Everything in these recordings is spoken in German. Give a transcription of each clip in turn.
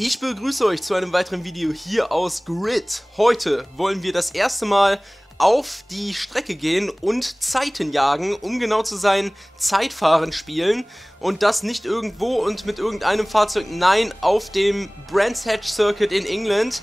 Ich begrüße euch zu einem weiteren Video hier aus Grid. Heute wollen wir das erste Mal auf die Strecke gehen und Zeiten jagen, um genau zu sein, Zeitfahren spielen und das nicht irgendwo und mit irgendeinem Fahrzeug, nein, auf dem Brands Hatch Circuit in England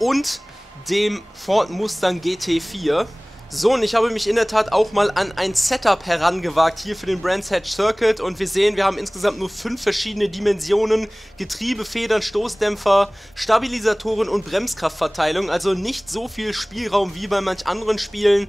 und dem Ford Mustang GT4. So, und ich habe mich in der Tat auch mal an ein Setup herangewagt hier für den Brands Hatch Circuit. Und wir sehen, wir haben insgesamt nur fünf verschiedene Dimensionen, Getriebe, Federn, Stoßdämpfer, Stabilisatoren und Bremskraftverteilung, also nicht so viel Spielraum wie bei manch anderen Spielen.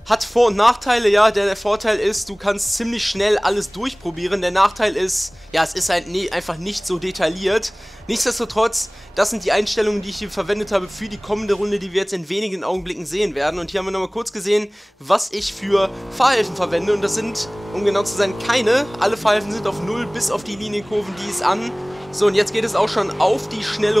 Hat Vor- und Nachteile, ja. Der, Vorteil ist, du kannst ziemlich schnell alles durchprobieren. Der Nachteil ist, ja, es ist halt nie, einfach nicht so detailliert. Nichtsdestotrotz, das sind die Einstellungen, die ich hier verwendet habe für die kommende Runde, die wir jetzt in wenigen Augenblicken sehen werden. Und hier haben wir nochmal kurz gesehen, was ich für Fahrhilfen verwende. Und das sind, um genau zu sein, keine. Alle Fahrhilfen sind auf 0 bis auf die Linienkurven, die es an. So, und jetzt geht es auch schon auf die schnelle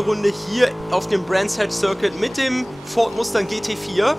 Runde hier auf dem Brands Hatch Circuit mit dem Ford Mustang GT4.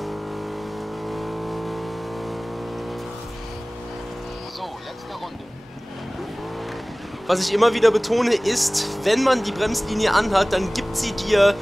Was ich immer wieder betone ist, wenn man die Bremslinie anhat, dann gibt sie dir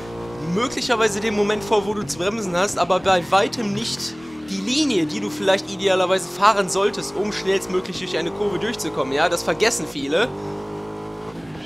möglicherweise den Moment vor, wo du zu bremsen hast, aber bei weitem nicht die Linie, die du vielleicht idealerweise fahren solltest, um schnellstmöglich durch eine Kurve durchzukommen. Ja, das vergessen viele.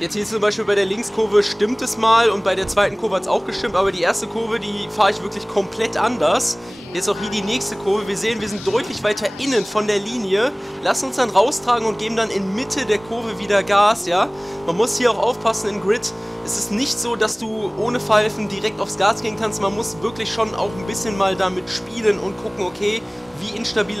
Jetzt hier zum Beispiel bei der Linkskurve stimmt es mal und bei der zweiten Kurve hat es auch gestimmt, aber die erste Kurve, die fahre ich wirklich komplett anders. Jetzt auch hier die nächste Kurve. Wir sehen, wir sind deutlich weiter innen von der Linie. Lassen uns dann raustragen und geben dann in Mitte der Kurve wieder Gas, ja. Man muss hier auch aufpassen im Grid. Es ist nicht so, dass du ohne Pfeifen direkt aufs Gas gehen kannst. Man muss wirklich schon auch ein bisschen mal damit spielen und gucken, okay, wie instabil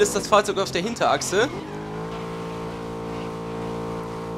ist das Fahrzeug auf der Hinterachse.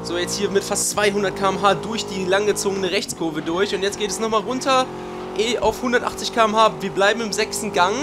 So, jetzt hier mit fast 200 km/h durch die langgezogene Rechtskurve durch. Und jetzt geht es nochmal runter eh auf 180 km/h. Wir bleiben im sechsten Gang.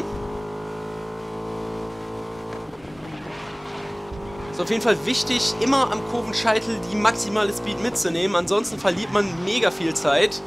Ist auf jeden Fall wichtig, immer am Kurvenscheitel die maximale Speed mitzunehmen, ansonsten verliert man mega viel Zeit.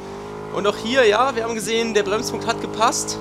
Und auch hier, ja, wir haben gesehen, der Bremspunkt hat gepasst.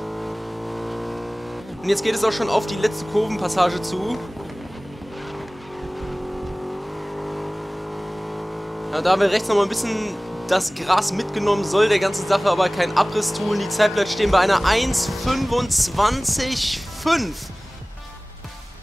Und jetzt geht es auch schon auf die letzte Kurvenpassage zu. Ja, da haben wir rechts nochmal ein bisschen das Gras mitgenommen, soll der ganzen Sache aber kein Abriss tun. Die Zeit bleibt stehen bei einer 1,25,5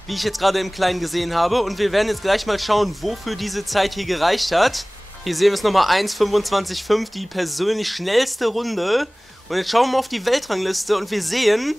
wie ich jetzt gerade im Kleinen gesehen habe. Und wir werden jetzt gleich mal schauen, wofür diese Zeit hier gereicht hat. Hier sehen wir es nochmal 1.25.5, die persönlich schnellste Runde. Und jetzt schauen wir mal auf die Weltrangliste und wir sehen,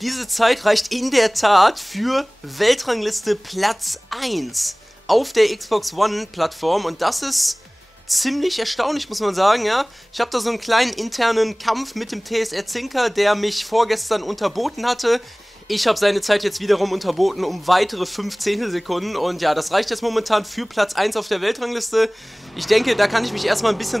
diese Zeit reicht in der Tat für Weltrangliste Platz 1 auf der Xbox One Plattform. Und das ist ziemlich erstaunlich, muss man sagen, ja. Ich habe da so einen kleinen internen Kampf mit dem TSR Zinker, der mich vorgestern unterboten hatte. Ich habe seine Zeit jetzt wiederum unterboten um weitere 5 Zehntelsekunden und ja, das reicht jetzt momentan für Platz 1 auf der Weltrangliste. Ich denke, da kann ich mich erstmal ein bisschen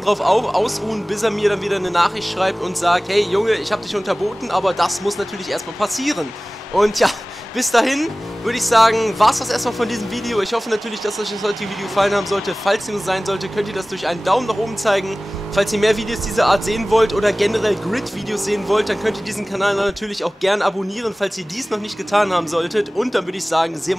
drauf ausruhen, bis er mir dann wieder eine Nachricht schreibt und sagt, hey Junge, ich habe dich unterboten, aber das muss natürlich erstmal passieren. Und ja, bis dahin würde ich sagen, war es das erstmal von diesem Video. Ich hoffe natürlich, dass euch das heutige Video gefallen haben sollte. Falls so sein sollte, könnt ihr das durch einen Daumen nach oben zeigen. Falls ihr mehr Videos dieser Art sehen wollt oder generell Grid-Videos sehen wollt, dann könnt ihr diesen Kanal natürlich auch gern abonnieren, falls ihr dies noch nicht getan haben solltet. Und dann würde ich sagen, sehen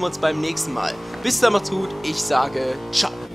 wir uns beim nächsten Mal. Bis dann, macht's gut. Ich sage ciao.